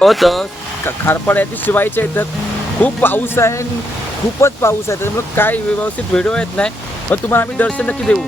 हो तर खारपाड्याची शिवायच्या इथं. खूप पाऊस आहे खूपच पाऊस आहे. त्याच्यामुळे काय व्यवस्थित व्हिडिओ येत नाही. पण तुम्हाला आम्ही दर्शन नक्की देऊ.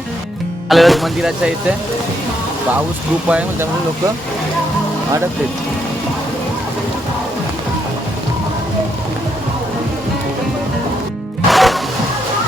आलेलं मंदिराच्या इथे. पाऊस खूप आहे मग त्यामुळे लोक अडकले.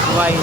शिवाई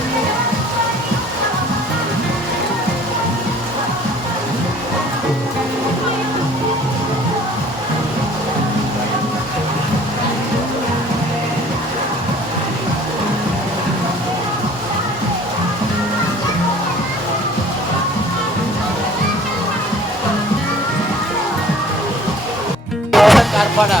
कारपाडा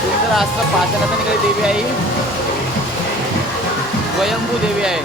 सुंदर असं पाचनाचा निघाली देवी आहे ही. स्वयंभू देवी आहे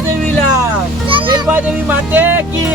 देवीला. केलबा देवी माते की.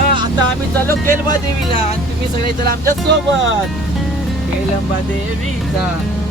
आता आम्ही चाललो केलबा देवीला आणि तुम्ही सगळे चला आमच्यासोबत. केलंबा देवीचा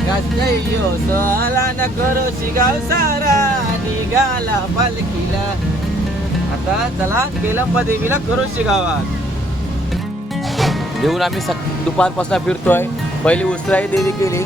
गाजयो न करो शिगाव सारा निघाला पालखीला. आता चला केलंबा देवीला करो शिगावात. येऊन आम्ही सक दुपारपासून फिरतोय. पहिली उसराई देवी केली.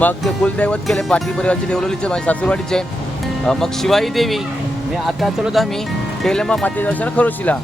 मग ते कुलदैवत केले पाटील परिवारचे देवलोलीचे माझे सासूरवाडीचे. मग शिवाई देवी मी आता चलत आम्ही केलमा माते दर्शन खरोशीला.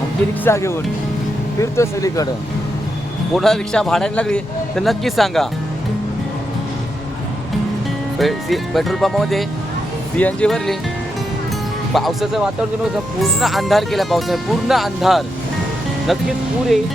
आमची रिक्षा घेऊन फिरतो सगळीकडं. कोणाला रिक्षा भाड्याने लागली तर नक्की सांगा. पे- सी- पेट्रोल पंपामध्ये सी एन जी भरली. पावसाचं वातावरण होतं पूर्ण अंधार केला पावसाने पूर्ण अंधार. नक्कीच पूर येईल.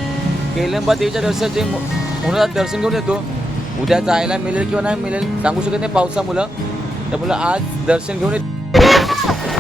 केलंबा देवीच्या दर्शनाचे म्हणून दर्शन घेऊन येतो. उद्या जायला मिळेल किंवा नाही मिळेल सांगू शकत नाही पावसामुळं. त्यामुळं आज दर्शन घेऊन येतो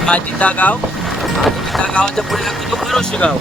आदिता गाव आदिता गावाच्या पुढे लागतो तो खरोशी गाव.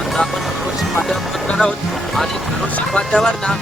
आता आपण खरोशी फाट्यावर पोहोचणार आहोत. आणि खरोशी पाट्यावर ना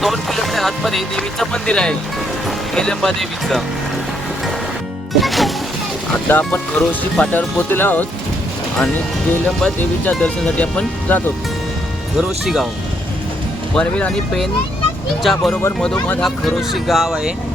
दोन किलोमीटर आतमध्ये देवीचं मंदिर आहे. केलंबा देवीचं. आता आपण खरोशी फाट्यावर पोहोचलो आहोत. आणि केलंबा देवीच्या दर्शनासाठी आपण जातो. घरोशी खरोशी गाव. पनवेल आणि पेनच्या बरोबर मधोमध हा खरोशी गाव आहे.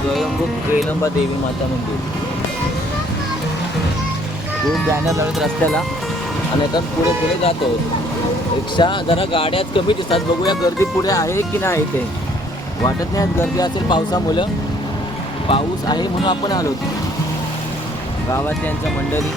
स्वयंभू केलंबा देवी माता मंदिर. खूप बॅनर लावत रस्त्याला. आणि आता पुढे पुढे जातो रिक्षा जरा गाड्याच कमी दिसतात. बघूया गर्दी पुढे आहे की नाही ते वाटत नाही आज गर्दी असेल पावसामुळं. पाऊस आहे म्हणून आपण आलो. गावातल्यांच्या मंडळी.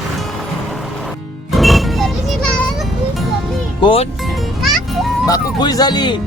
कोण? बापू खुश झाली.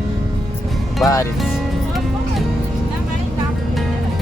बारीच.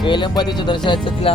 वेलंपतीच्या दर्शनाचा तिला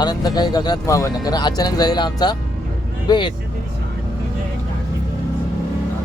आनंद काही गगनात मावळला कारण अचानक झालेला आमचा बेट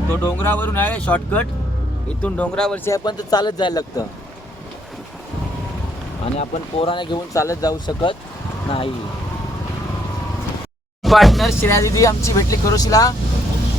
तो डोंगरावरून आहे शॉर्टकट इथून डोंगरावरची आपण तर चालत जायला लागतं. आणि आपण पोराने घेऊन चालत जाऊ शकत नाही. पार्टनर श्रेया दिदी आमची भेटली करोशीला.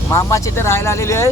मामाची तर राहायला आलेली आहे.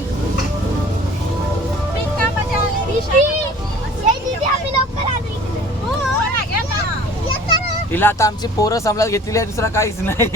तिला आता आमची पोरं समजा घेतलेली आहे दुसरा काहीच नाही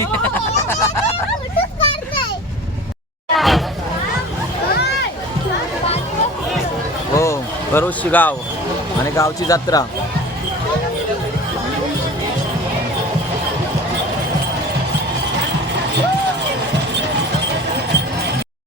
हो भरोशी गाव आणि गावची जत्रा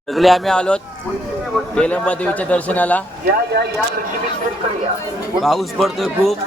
सगळे आम्ही आलो केलंबा देवीच्या दर्शनाला पाऊस पडतोय खूप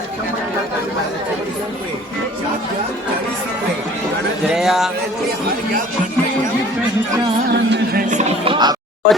श्रेया.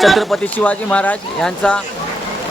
छत्रपती शिवाजी महाराज यांचा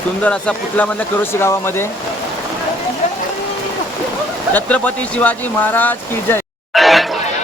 सुंदर असा पुतळा मधल्या करोशी गावामध्ये. छत्रपती शिवाजी महाराज की जय.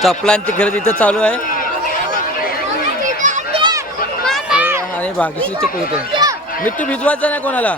चपलांची खरेदी इथं चालू आहे. आणि बाकीची चप्पल इथे मिट्टू भिजवायचं नाही कोणाला?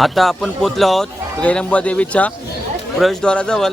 आता आपण पोचलो आहोत कैरंबा देवीच्या प्रवेशद्वाराजवळ.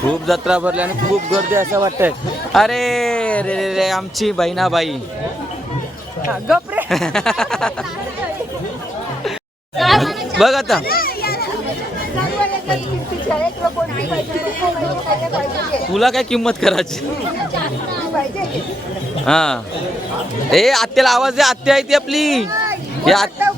खूप जत्रा भरली आणि खूप गर्दी असं वाटतंय. अरे रे रे रे आमची बहिणाबाई. बघ आता. तुला काय किंमत करायची? हा. ए आत्याला आवाज दे. आत्या आहे ती आपली. हे आत-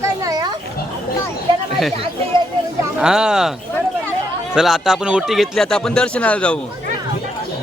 हा. चला आता आपण ओटी घेतली आता आपण दर्शनाला जाऊ.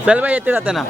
चल बाई येते जाताना.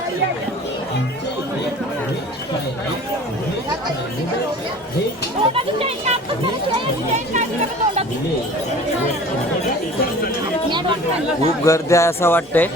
खूप गर्दी आहे असं वाटतंय.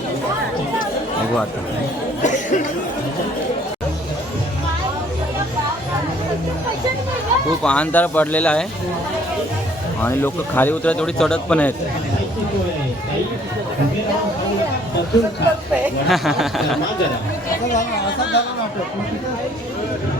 बघू आता. खूप अंधार पडलेला आहे. आणि लोक खाली उतरायला तेवढी चढत पण आहेत.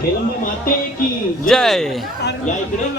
खेळंबा माते की जय. या इकडे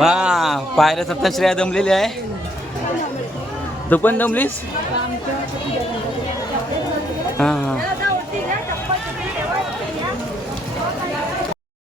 वा पायऱ्या सत्ता श्रेया दमलेली आहे. तू पण दमलीस? हा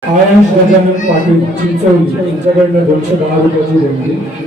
आयश गजानन पाटील चिंचवली यांच्याकडनं दोनशे दहा रुपयाची देणगी.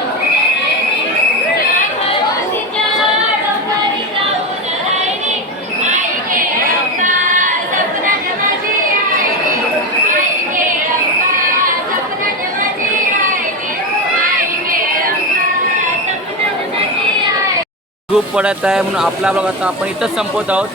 खूप पडत आहे म्हणून आपला ब्लॉग आता आपण इथंच संपवत आहोत.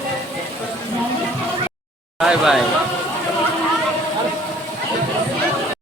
Bye bye.